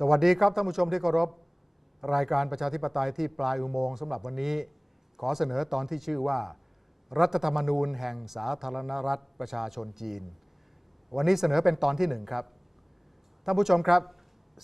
สวัสดีครับท่านผู้ชมที่เคารพรายการประชาธิปไตยที่ปลายอุโมงค์สำหรับวันนี้ ขอเสนอตอนที่ชื่อว่า รัฐธรรมนูญแห่งสาธารณรัฐประชาชนจีน วันนี้เสนอเป็นตอนที่หนึ่งครับท่านผู้ชมครับ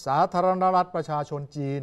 สาธารณรัฐประชาชนจีน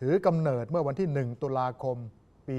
ถือกำเนิดเมื่อวันที่ 1 ตุลาคม ปี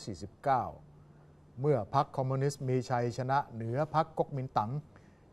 1949 เมื่อพรรคคอมมิวนิสต์มีชัยชนะเหนือพรรคก๊กมินตั๋ง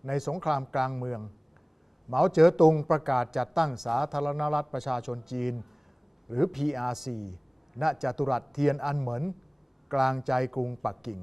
ในสงครามกลางเมือง เหมาเจ๋อตุงประกาศจัดตั้งสาธารณรัฐประชาชนจีน หรือ PRC ณจัตุรัสเทียนอันเหมินกลางใจกรุงปักกิ่ง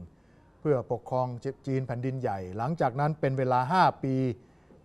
เพื่อปกครองจีนแผ่นดินใหญ่ หลังจากนั้นเป็นเวลา 5 ปี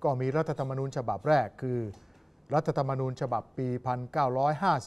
ก็มีรัฐธรรมนูญฉบับแรกคือ รัฐธรรมนูญฉบับปี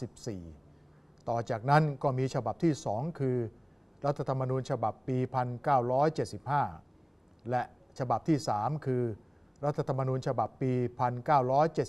1954 ต่อจากนั้นก็มีฉบับที่ 2 คือ รัฐธรรมนูญฉบับปี 1975 และฉบับที่ 3 คือ รัฐธรรมนูญฉบับปี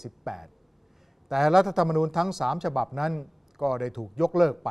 1978 แต่รัฐธรรมนูญทั้ง 3 ฉบับนั้นก็ได้ถูกยกเลิกไป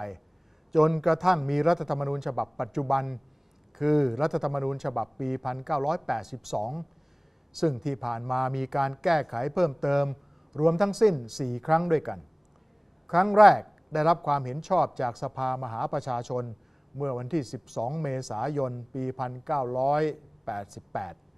จนกระทั่งมีรัฐธรรมนูญฉบับปัจจุบัน คือรัฐธรรมนูญฉบับปี 1982 ซึ่งที่ผ่านมามีการแก้ไขเพิ่มเติม รวมทั้งสิ้น 4 ครั้งด้วยกัน ครั้งแรกได้รับความเห็นชอบจากสภามหาประชาชนเมื่อวันที่ 12 เมษายน ปี 1988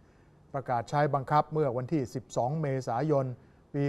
ประกาศใช้บังคับเมื่อวันที่ 12 เมษายน ปี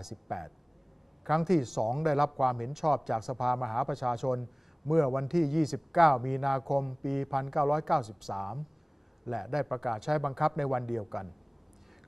1988 ครั้งที่ 2 ได้รับความเห็นชอบจากสภามหาประชาชน เมื่อวันที่ 29 มีนาคม ปี 1993 และได้ประกาศใช้บังคับในวันเดียวกัน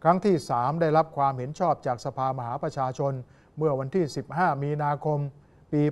ครั้งที่ 3 ได้รับความเห็นชอบจากสภามหาประชาชน เมื่อวันที่ 15 มีนาคม ปี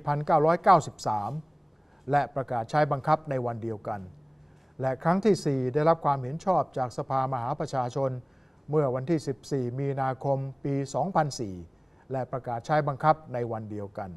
1993 และประกาศใช้บังคับในวันเดียวกัน และครั้งที่ 4 ได้รับความเห็นชอบจากสภามหาประชาชน เมื่อวันที่ 14 มีนาคมปี 2004 และประกาศใช้บังคับในวันเดียวกัน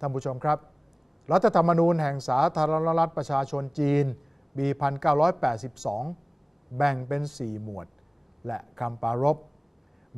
ท่านผู้ชมครับ รัฐธรรมนูญแห่งสาธารณรัฐประชาชนจีนปี 1982 แบ่งเป็น 4 หมวด และคำปรารภ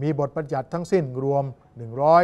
มีบทบัญญัติทั้งสิ้นรวม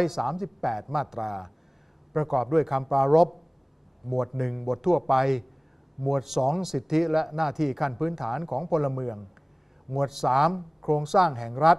138 มาตรา ประกอบด้วยคำปรารภหมวด 1 บททั่วไป หมวด 2 สิทธิและหน้าที่ขั้นพื้นฐานของพลเมือง หมวด 3 โครงสร้างแห่งรัฐ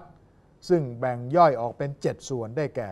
ซึ่งแบ่งย่อยออกเป็น 7 ส่วนได้แก่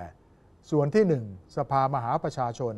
ส่วนที่ 1 สภามหาประชาชน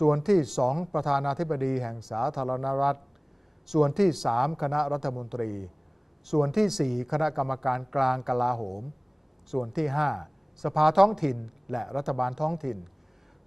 ส่วนที่ 2 ประธานาธิบดีแห่งสาธารณรัฐ ส่วนที่ 3 คณะรัฐมนตรี ส่วนที่ 4 คณะกรรมการกลางกลาโหม ส่วนที่ 5 สภาท้องถิ่นและรัฐบาลท้องถิ่น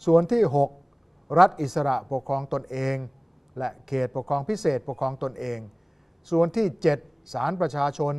ส่วนที่ 6 รัฐอิสระปกครองตนเอง และเขตปกครองพิเศษปกครองตนเอง ส่วนที่7ศาลประชาชน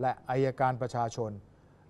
และอายการประชาชน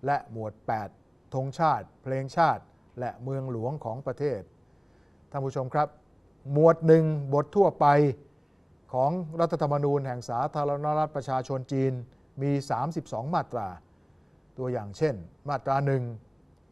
และหมวด 8ธงชาติ เพลงชาติ และเมืองหลวงของประเทศ ท่านผู้ชมครับ หมวดหนึ่งบททั่วไปของรัฐธรรมนูญแห่งสาธารณรัฐประชาชนจีนมี 32 มาตรา ตัวอย่างเช่น มาตราหนึ่ง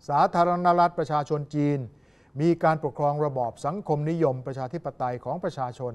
สาธารณรัฐประชาชนจีน มีการปกครองระบอบสังคมนิยมประชาธิปไตยของประชาชน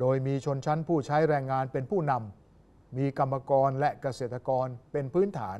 โดยมีชนชั้นผู้ใช้แรงงานเป็นผู้นำ มีกรรมกรและเกษตรกรเป็นพื้นฐาน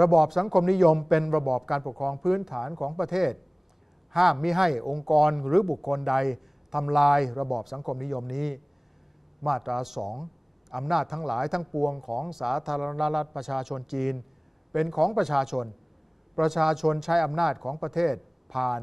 ระบอบสังคมนิยมเป็นระบอบการปกครองพื้นฐานของประเทศ ห้ามมิให้องค์กรหรือบุคคลใดทำลายระบอบสังคมนิยมนี้ มาตราสองอำนาจทั้งหลายทั้งปวงของสาธารณรัฐประชาชนจีน เป็นของประชาชน ประชาชนใช้อำนาจของประเทศผ่าน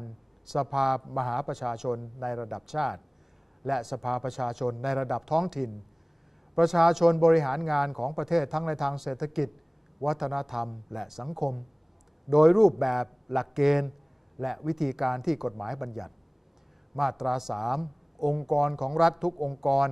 สภามหาประชาชนในระดับชาติ และสภาประชาชนในระดับท้องถิ่น ประชาชนบริหารงานของประเทศทั้งในทางเศรษฐกิจ วัฒนธรรม และสังคม โดยรูปแบบหลักเกณฑ์ และวิธีการที่กฎหมายบัญญัติ มาตรา 3 องค์กรของรัฐทุกองค์กร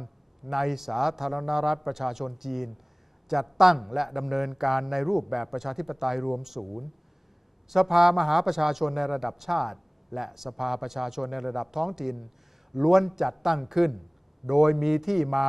ในสาธารณรัฐประชาชนจีน จัดตั้งและดำเนินการในรูปแบบประชาธิปไตยรวมศูนย์สภามหาประชาชนในระดับชาติ และสภาประชาชนในระดับท้องถิ่น ล้วนจัดตั้งขึ้น โดยมีที่มา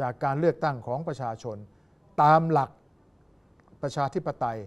จากการเลือกตั้งของประชาชน ตามหลักประชาธิปไตย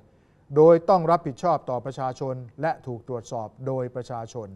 โดยต้องรับผิดชอบต่อประชาชนและถูกตรวจสอบโดยประชาชน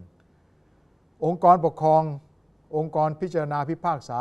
องค์กรปกครอง องค์กรพิจารณาพิพากษา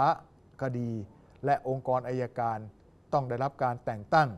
คดี และองค์กรอายการต้องได้รับการแต่งตั้ง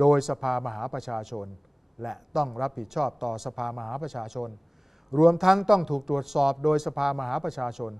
โดยสภามหาประชาชน และต้องรับผิดชอบต่อสภามหาประชาชน รวมทั้งต้องถูกตรวจสอบโดยสภามหาประชาชน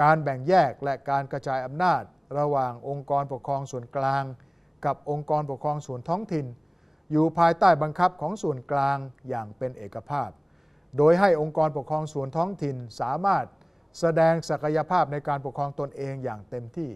การแบ่งแยกและการกระจายอำนาจ ระหว่างองค์กรปกครองส่วนกลาง กับองค์กรปกครองส่วนท้องถิ่น อยู่ภายใต้บังคับของส่วนกลางอย่างเป็นเอกภาพ โดยให้องค์กรปกครองส่วนท้องถิ่นสามารถแสดงศักยภาพในการปกครองตนเองอย่างเต็มที่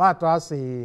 มาตรา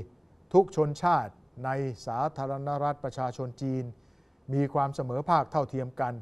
4 ทุกชนชาติในสาธารณรัฐประชาชนจีน มีความเสมอภาคเท่าเทียมกัน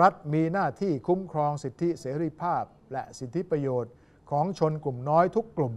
รัฐมีหน้าที่คุ้มครองสิทธิเสรีภาพ และสิทธิประโยชน์ ของชนกลุ่มน้อยทุกกลุ่ม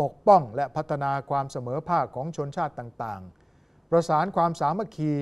ปกป้องและพัฒนาความเสมอภาคของชนชาติต่างๆ ประสานความสามัคคี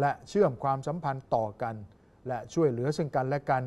และเชื่อมความสัมพันธ์ต่อกัน และช่วยเหลือซึ่งกันและกัน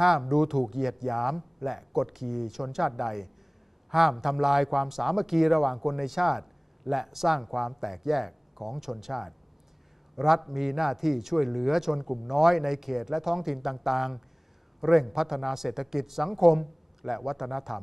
ห้ามดูถูกเหยียดหยาม และกดขี่ชนชาติใด ห้ามทำลายความสามัคคีระหว่างคนในชาติ และสร้างความแตกแยกของชนชาติ รัฐมีหน้าที่ช่วยเหลือชนกลุ่มน้อยในเขตและท้องถิ่นต่างๆ เร่งพัฒนาเศรษฐกิจสังคม และวัฒนธรรม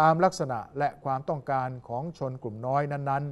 ตามลักษณะและความต้องการของชนกลุ่มน้อยนั้น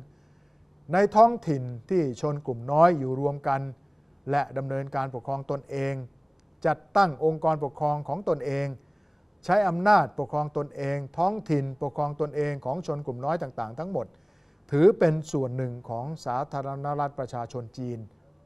ๆ ในท้องถิ่นที่ชนกลุ่มน้อยอยู่รวมกัน และดำเนินการปกครองตนเอง จัดตั้งองค์กรปกครองของตนเอง ใช้อำนาจปกครองตนเอง ท้องถิ่นปกครองตนเองของชนกลุ่มน้อยต่างๆ ทั้งหมด ถือเป็นส่วนหนึ่งของสาธารณรัฐประชาชนจีน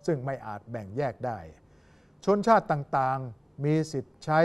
ซึ่งไม่อาจแบ่งแยกได้ ชนชาติต่างๆมีสิทธิ์ใช้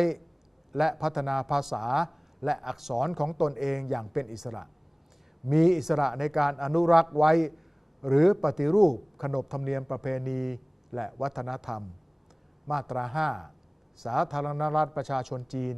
และพัฒนาภาษา และอักษรของตนเองอย่างเป็นอิสระ มีอิสระในการอนุรักษ์ไว้ หรือปฏิรูปขนบธรรมเนียมประเพณีและวัฒนธรรม มาตรา 5 สาธารณรัฐประชาชนจีน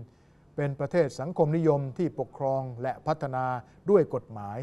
เป็นประเทศสังคมนิยมที่ปกครองและพัฒนาด้วยกฎหมาย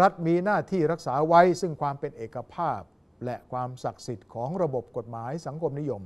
รัฐมีหน้าที่รักษาไว้ซึ่งความเป็นเอกภาพ และความศักดิ์สิทธิ์ของระบบกฎหมายสังคมนิยม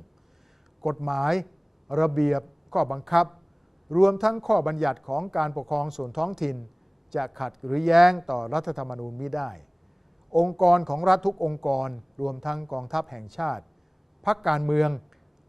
กฎหมาย ระเบียบข้อบังคับ รวมทั้งข้อบัญญัติของการปกครองส่วนท้องถิ่น จะขัดหรือแย้งต่อรัฐธรรมนูญมิได้ องค์กรของรัฐทุกองค์กร รวมทั้งกองทัพแห่งชาติพักการเมือง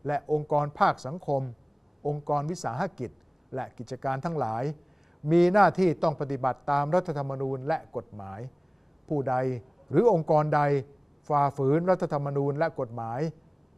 และองค์กรภาคสังคม องค์กรวิสาหกิจ และกิจการทั้งหลาย มีหน้าที่ต้องปฏิบัติตามรัฐธรรมนูญและกฎหมาย ผู้ใดหรือองค์กรใดฝ่าฝืนรัฐธรรมนูญและกฎหมาย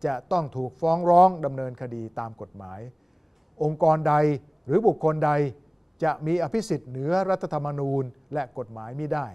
จะต้องถูกฟ้องร้องดำเนินคดีตามกฎหมาย องค์กรใดหรือบุคคลใดจะมีอภิสิทธิ์เหนือรัฐธรรมนูญและกฎหมายมิได้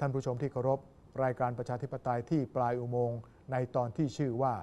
ท่านผู้ชมที่เคารพรายการประชาธิปไตยที่ปลายอุโมงค์ในตอนที่ชื่อว่า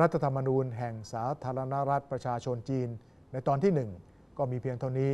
รัฐธรรมนูญแห่งสาธารณรัฐประชาชนจีน ในตอนที่หนึ่งก็มีเพียงเท่านี้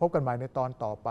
พบกันใหม่ในตอนต่อไป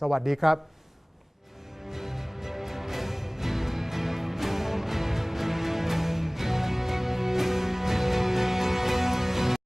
สวัสดีครับ